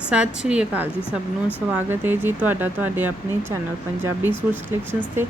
ਸਤਿ ਸ਼੍ਰੀ ਅਕਾਲ ਜੀ ਸਭ ਨੂੰ, ਸਵਾਗਤ ਹੈ ਜੀ ਤੁਹਾਡਾ ਤੁਹਾਡੇ ਆਪਣੇ ਚੈਨਲ ਪੰਜਾਬੀ ਸੂਟਸ ਕਲੈਕਸ਼ਨਸ ਤੇ।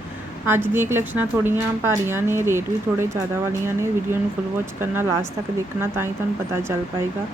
ਅੱਜ ਦੀਆਂ ਕਲੈਕਸ਼ਨਾਂ ਥੋੜੀਆਂ ਭਾਰੀਆਂ ਨੇ ਰੇਟ ਵੀ ਥੋੜੇ ਜ਼ਿਆਦਾ ਵਾਲੀਆਂ ਨੇ। ਵੀਡੀਓ ਨੂੰ ਫੁੱਲ ਵਾਚ ਕਰਨਾ ਲਾਸਟ ਤੱਕ ਦੇਖਣਾ, ਤਾਂ ਹੀ ਤੁਹਾਨੂੰ ਪਤਾ ਚੱਲ ਪਾਏਗਾ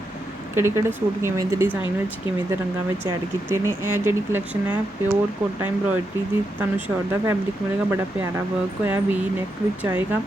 ਕਿਹੜੇ ਕਿਹੜੇ ਸੂਟ ਕਿਵੇਂ ਦੇ ਡਿਜ਼ਾਈਨ ਵਿੱਚ, ਕਿਵੇਂ ਦੇ ਰੰਗਾਂ ਵਿੱਚ ਐਡ ਕੀਤੇ ਨੇ। ਇਹ ਜਿਹੜੀ ਕਲੈਕਸ਼ਨ ਹੈ ਪਿਓਰ ਕੋਟਾ ਐਮਬ੍ਰੋਇਡਰੀ ਦੀ, ਤੁਹਾਨੂੰ ਸ਼ਰਟ ਦਾ ਫੈਬਰਿਕ ਮਿਲੇਗਾ, ਬੜਾ ਪਿਆਰਾ ਵਰਕ ਹੋਇਆ ਵੀ ਨੈਕ ਵਿੱਚ ਆਏਗਾ।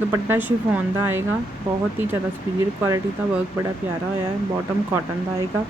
ਦੁਪੱਟਾ ਸ਼ਿਫੋਨ ਦਾ ਆਏਗਾ, ਬਹੁਤ ਹੀ ਜ਼ਿਆਦਾ ਸੁਪੀਰੀਅਰ ਕੁਆਲਿਟੀ ਦਾ ਵਰਕ ਬੜਾ ਪਿਆਰਾ ਹੋਇਆ ਹੈ ਬਾਟਮ ਕਾਟਨ ਦਾ ਆਏਗਾ।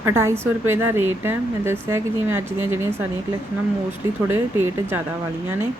2800 ਰੁਪਏ ਦਾ ਰੇਟ ਹੈ। ਮੈਂ ਦੱਸਿਆ ਕਿ ਜਿਵੇਂ ਅੱਜ ਦੀਆਂ ਜਿਹੜੀਆਂ ਸਾਰੀਆਂ ਕਲੈਕਸ਼ਨਾਂ ਮੋਸਟਲੀ ਥੋੜੇ ਰੇਟ ਜ਼ਿਆਦਾ ਵਾਲੀਆਂ ਨੇ।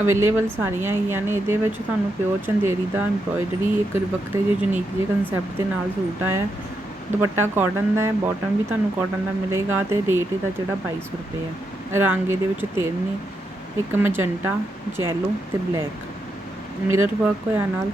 ਅਵੇਲੇਬਲ ਸਾਰੀਆਂ ਹੈਗੀਆਂ ਨੇ। ਇਹਦੇ ਵਿੱਚ ਤੁਹਾਨੂੰ ਪਿਓਰ ਚੰਦੇਰੀ ਦਾ ਐਮਬ੍ਰੋਇਡਰੀ ਇੱਕ ਵੱਖਰੇ ਜਿਹੇ ਯੂਨੀਕ ਜਿਹੇ ਕਨਸੈਪਟ ਦੇ ਨਾਲ ਸੂਟ ਆਇਆ। ਦੁਪੱਟਾ ਕਾਟਨ ਦਾ ਹੈ ਬਾਟਮ ਵੀ ਤੁਹਾਨੂੰ ਕਾਟਨ ਦਾ ਮਿਲੇਗਾ ਤੇ ਰੇਟ ਇਹਦਾ ਜਿਹੜਾ 2200 ਰੁਪਏ ਹੈ। ਰੰਗ ਇਹਦੇ ਵਿੱਚ ਤਿੰਨ ਨੇ, ਇੱਕ ਮਜੰਟਾ ਜੈਲੋ ਤੇ ਬਲੈਕ ਮਿਰਰ ਵਰਕ ਹੋਇਆ ਨਾਲ।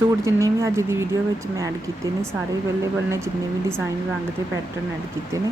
ਸੂਟ ਜਿੰਨੇ ਵੀ ਅੱਜ ਦੀ ਵੀਡੀਓ ਵਿੱਚ ਮੈਂ ਐਡ ਕੀਤੇ ਨੇ, ਸਾਰੇ ਅਵੇਲੇਬਲ ਨੇ, ਜਿੰਨੇ ਵੀ ਡਿਜ਼ਾਈਨ ਰੰਗ ਤੇ ਪੈਟਰਨ ਐਡ ਕੀਤੇ ਨੇ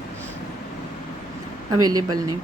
ਅਵੇਲੇਬਲ ਨੇ।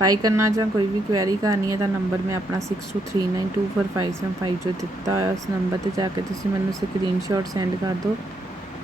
ਬਾਈ ਕਰਨਾ ਜਾਂ ਕੋਈ ਵੀ ਕੁਐਰੀ ਕਰਨੀ ਹੈ ਤਾਂ ਨੰਬਰ ਮੈਂ ਆਪਣਾ 6239245755 ਜੋ ਦਿੱਤਾ ਹੋਇਆ ਉਸ ਨੰਬਰ ਤੇ ਜਾ ਕੇ ਤੁਸੀਂ ਮੈਨੂੰ ਸਕਰੀਨਸ਼ਾਟ ਸੈਂਡ ਕਰ ਦਿਓ।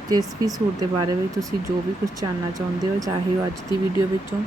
ਜਿਸ ਵੀ ਸੂਟ ਦੇ ਬਾਰੇ ਵਿੱਚ ਤੁਸੀਂ ਜੋ ਵੀ ਕੁਝ ਜਾਣਨਾ ਚਾਹੁੰਦੇ ਹੋ, ਚਾਹੇ ਉਹ ਅੱਜ ਦੀ ਵੀਡੀਓ ਵਿੱਚੋਂ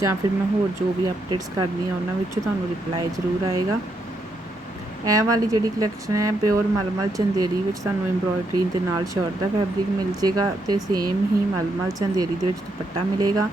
ਜਾਂ ਫਿਰ ਮੈਂ ਹੋਰ ਜੋ ਵੀ ਅਪਡੇਟਸ ਕਰਦੀ ਹਾਂ ਉਹਨਾਂ ਵਿੱਚੋਂ ਤੁਹਾਨੂੰ ਰਿਪਲਾਈ ਜ਼ਰੂਰ ਆਏਗਾ। ਇਹ ਵਾਲੀ ਜਿਹੜੀ ਕਲੈਕਸ਼ਨ ਹੈ ਪਿਓਰ ਮਲਮਲ ਚੰਦੇਰੀ ਵਿੱਚ ਤੁਹਾਨੂੰ ਐਮਬ੍ਰੋਇਡਰੀ ਦੇ ਨਾਲ ਸ਼ਰਟ ਦਾ ਫੈਬਰਿਕ ਮਿਲ ਜੇਗਾ ਤੇ ਸੇਮ ਹੀ ਮਲਮਲ ਚੰਦੇਰੀ ਦੇ ਵਿੱਚ ਦੁਪੱਟਾ ਮਿਲੇਗਾ।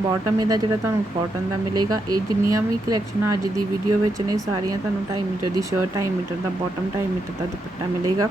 ਬਾਟਮ ਇਹਦਾ ਜਿਹੜਾ ਤੁਹਾਨੂੰ ਕਾਟਨ ਦਾ ਮਿਲੇਗਾ। ਇਹ ਜਿੰਨੀਆਂ ਵੀ ਕਲੈਕਸ਼ਨਾਂ ਅੱਜ ਦੀ ਵੀਡੀਓ ਵਿੱਚ ਨੇ, ਸਾਰੀਆਂ ਤੁਹਾਨੂੰ 2.5 ਮੀਟਰ ਦੀ ਸ਼ਰਟ 2.5 ਮੀਟਰ ਦਾ ਬਾਟਮ 2.5 ਮੀਟਰ ਦਾ ਦੁਪੱਟਾ ਮਿਲੇਗਾ।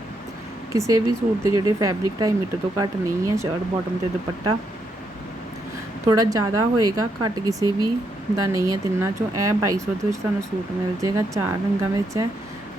ਕਿਸੇ ਵੀ ਸੂਟ ਦੇ ਜਿਹੜੇ ਫੈਬਰਿਕ 2.5 ਮੀਟਰ ਤੋਂ ਘੱਟ ਨਹੀਂ ਹੈ ਸ਼ਰਟ ਬਾਟਮ ਤੇ ਦੁਪੱਟਾ। ਥੋੜਾ ਜ਼ਿਆਦਾ ਹੋਏਗਾ, ਘੱਟ ਕਿਸੇ ਵੀ ਦਾ ਨਹੀਂ ਹੈ ਤਿੰਨਾਂ ਚੋਂ। ਇਹ 2200 ਦੇ ਵਿੱਚ ਤੁਹਾਨੂੰ ਸੂਟ ਮਿਲ ਜਾਏਗਾ, ਚਾਰ ਰੰਗਾਂ ਵਿੱਚ ਹੈ।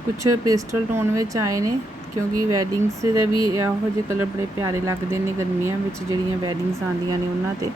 ਕੁਝ ਪੇਸਟਲ ਟੋਨ ਵਿੱਚ ਆਏ ਨੇ, ਕਿਉਂਕਿ ਵੈਡਿੰਗਸ ਦੇ ਵੀ ਇਹੋ ਜਿਹੇ ਕਲਰ ਬੜੇ ਪਿਆਰੇ ਲੱਗਦੇ ਨੇ ਗਰਮੀਆਂ ਵਿੱਚ, ਜਿਹੜੀਆਂ ਵੈਡਿੰਗਸ ਆਉਂਦੀਆਂ ਨੇ ਉਹਨਾਂ ਤੇ।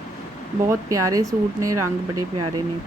ਬਹੁਤ ਪਿਆਰੇ ਸੂਟ ਨੇ, ਰੰਗ ਬੜੇ ਪਿਆਰੇ ਨੇ।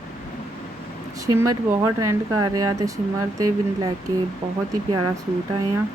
ਸ਼ਿਮਰ ਬਹੁਤ ਟ੍ਰੈਂਡ ਕਰ ਰਿਹਾ ਤੇ ਸ਼ਿਮਰ ਤੇ ਵੀ ਲੈ ਕੇ ਬਹੁਤ ਹੀ ਪਿਆਰਾ ਸੂਟ ਆਏ ਆ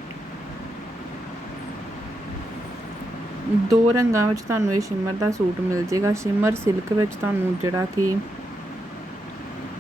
ਦੋ ਰੰਗਾਂ ਵਿੱਚ ਤੁਹਾਨੂੰ ਇਹ ਸ਼ਿਮਰ ਦਾ ਸੂਟ ਮਿਲ ਜੇਗਾ ਸ਼ਿਮਰ ਸਿਲਕ ਵਿੱਚ ਤੁਹਾਨੂੰ ਜਿਹੜਾ ਕਿ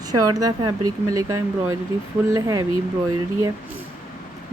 ਸ਼ਰਟ ਦਾ ਫੈਬਰਿਕ ਮਿਲੇਗਾ ਐਮਬ੍ਰੋਇਡਰੀ ਫੁੱਲ ਹੈਵੀ ਐਮਬ੍ਰੋਇਡਰੀ ਹੈ।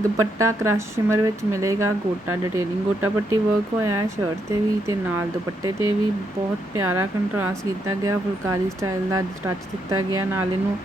ਦੁਪੱਟਾ ਕ੍ਰਸ਼ ਸ਼ਿਮਰ ਵਿੱਚ ਮਿਲੇਗਾ, ਗੋਟਾ ਡਿਟੇਲਿੰਗ ਗੋਟਾ ਪੱਟੀ ਵਰਕ ਹੋਇਆ ਹੈ ਸ਼ਰਟ ਤੇ ਵੀ ਤੇ ਨਾਲ ਦੁਪੱਟੇ ਤੇ ਵੀ ਬਹੁਤ ਪਿਆਰਾ ਕੰਟਰਾਸਟ ਕੀਤਾ ਗਿਆ, ਫੁਲਕਾਰੀ ਸਟਾਈਲ ਦਾ ਟੱਚ ਦਿੱਤਾ ਗਿਆ। ਨਾਲ ਇਹਨੂੰ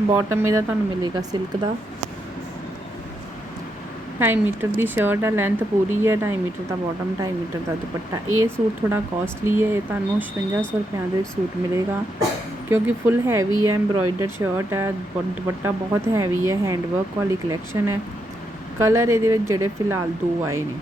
ਬਾਟਮ ਇਹਦਾ ਤੁਹਾਨੂੰ ਮਿਲੇਗਾ ਸਿਲਕ ਦਾ। 2.5 ਮੀਟਰ ਦੀ ਸ਼ਰਟ ਹੈ ਲੈਂਥ ਪੂਰੀ ਹੈ 2.5 ਮੀਟਰ ਦਾ ਬਾਟਮ 2.5 ਮੀਟਰ ਦਾ ਦੁਪੱਟਾ। ਇਹ ਸੂਟ ਥੋੜਾ ਕਾਸਟਲੀ ਹੈ, ਇਹ ਤੁਹਾਨੂੰ 5500 ਰੁਪਏ ਦੇ ਸੂਟ ਮਿਲੇਗਾ। ਕਿਉਂਕਿ ਫੁੱਲ ਹੈਵੀ ਹੈ ਐਮਬ੍ਰੋਇਡਰ ਸ਼ਰਟ ਹੈ ਦੁਪੱਟਾ ਬਹੁਤ ਹੈਵੀ ਹੈ ਹੈਂਡ ਵਰਕ ਵਾਲੀ ਕਲੈਕਸ਼ਨ ਹੈ। ਕਲਰ ਇਹਦੇ ਵਿੱਚ ਜਿਹੜੇ ਫਿਲਹਾਲ ਦੋ ਆਏ ਨੇ।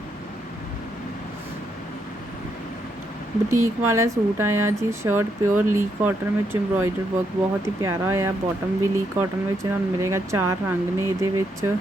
ਬੁਟੀਕ ਵਾਲਾ ਸੂਟ ਆਇਆ ਜੀ ਸ਼ਰਟ ਪਿਓਰ ਲੀ ਕਾਟਨ ਵਿੱਚ ਐਮਬ੍ਰੋਇਡਰ ਵਰਕ ਬਹੁਤ ਹੀ ਪਿਆਰਾ ਹੋਇਆ। ਬਾਟਮ ਵੀ ਲੀ ਕਾਟਨ ਵਿੱਚ ਇਹਨਾਂ ਨੂੰ ਮਿਲੇਗਾ, ਚਾਰ ਰੰਗ ਨੇ ਇਹਦੇ ਵਿੱਚ।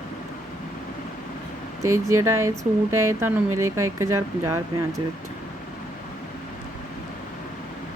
ਤੇ ਜਿਹੜਾ ਇਹ ਸੂਟ ਹੈ, ਇਹ ਤੁਹਾਨੂੰ ਮਿਲੇਗਾ 1050 ਰੁਪਏ ਦੇ ਵਿੱਚ।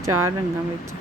ਚਾਰ ਰੰਗਾਂ ਵਿੱਚ।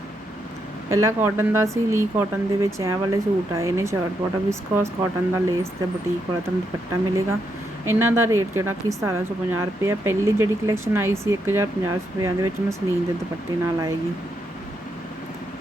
ਪਹਿਲਾ ਕਾਟਨ ਦਾ ਸੀ ਲੀ ਕਾਟਨ ਦੇ ਵਿੱਚ ਇਹ ਵਾਲੇ ਸੂਟ ਆਏ ਨੇ ਸ਼ਰਟ ਬਾਟਮ ਵਿਸਕੋਸ ਕਾਟਨ ਦਾ ਲੇਸ ਤੇ ਬੁਟੀਕ ਵਾਲਾ ਤੁਹਾਨੂੰ ਦੁਪੱਟਾ ਮਿਲੇਗਾ। ਇਹਨਾਂ ਦਾ ਰੇਟ ਜਿਹੜਾ ਕਿ 1750 ਰੁਪਏ ਆ ਪਹਿਲੀ ਜਿਹੜੀ ਕਲੈਕਸ਼ਨ ਆਈ ਸੀ 1050 ਰੁਪਏ ਦੇ ਵਿੱਚ ਮਸਲੀਨ ਦੇ ਦੁਪੱਟੇ ਨਾਲ ਆਏਗੀ।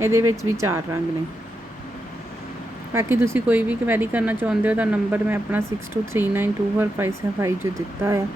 ਇਹਦੇ ਵਿੱਚ ਵੀ ਚਾਰ ਰੰਗ ਨੇ। ਬਾਕੀ ਤੁਸੀਂ ਕੋਈ ਵੀ ਕੁਐਰੀ ਕਰਨਾ ਚਾਹੁੰਦੇ ਹੋ ਤਾਂ ਨੰਬਰ ਮੈਂ ਆਪਣਾ 6239245755 ਜੋ ਦਿੱਤਾ ਆ।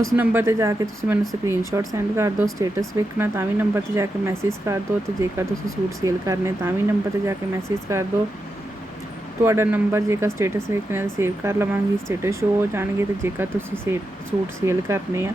ਉਸ ਨੰਬਰ ਤੇ ਜਾ ਕੇ ਤੁਸੀਂ ਮੈਨੂੰ ਸਕਰੀਨਸ਼ਾਟ ਸੈਂਡ ਕਰ ਦਿਓ ਸਟੇਟਸ ਵੇਖਣਾ ਤਾਂ ਵੀ ਨੰਬਰ ਤੇ ਜਾ ਕੇ ਮੈਸੇਜ ਕਰ ਦਿਓ ਤੇ ਜੇਕਰ ਤੁਸੀਂ ਸੂਟ ਸੇਲ ਕਰਨੇ ਤਾਂ ਵੀ ਨੰਬਰ ਤੇ ਜਾ ਕੇ ਮੈਸੇਜ ਕਰ ਦਿਓ। ਤੁਹਾਡਾ ਨੰਬਰ ਜੇਕਰ ਸਟੇਟਸ ਵੇਖਣਾ ਤਾਂ ਸੇਵ ਕਰ ਲਵਾਂਗੀ ਸਟੇਟਸ ਸ਼ੋ ਹੋ ਜਾਣਗੇ ਤੇ ਜੇਕਰ ਤੁਸੀਂ ਸੂਟ ਸੇਲ ਕਰਨੇ ਆ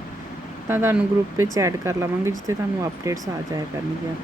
ਤਾਂ ਤੁਹਾਨੂੰ ਗਰੁੱਪ ਵਿੱਚ ਐਡ ਕਰ ਲਵਾਂਗੇ, ਜਿੱਥੇ ਤੁਹਾਨੂੰ ਅਪਡੇਟਸ ਆ ਜਾਇਆ ਕਰਨਗੀਆਂ।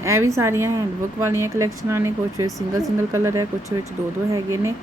ਇਹ ਵੀ ਸਾਰੀਆਂ ਹੈਂਡਵਰਕ ਵਾਲੀਆਂ ਕਲੈਕਸ਼ਨਾਂ ਨੇ ਕੁਝ ਵਿੱਚ ਸਿੰਗਲ ਸਿੰਗਲ ਕਲਰ ਹੈ ਕੁਝ ਵਿੱਚ ਦੋ ਦੋ ਹੈਗੇ ਨੇ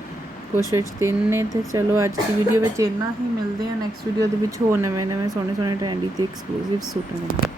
ਕੁਝ ਵਿੱਚ ਤਿੰਨ ਨੇ ਤੇ ਚਲੋ ਅੱਜ ਦੀ ਵੀਡੀਓ ਵਿੱਚ ਇੰਨਾ ਹੀ, ਮਿਲਦੇ ਆ ਨੈਕਸਟ ਵੀਡੀਓ ਦੇ ਵਿੱਚ ਹੋਰ ਨਵੇਂ ਨਵੇਂ ਸੋਹਣੇ ਸੋਹਣੇ ਟ੍ਰੈਂਡੀ ਤੇ ਐਕਸਕਲੂਸਿਵ ਸੂਟਾਂ ਦੇ ਨਾਲ।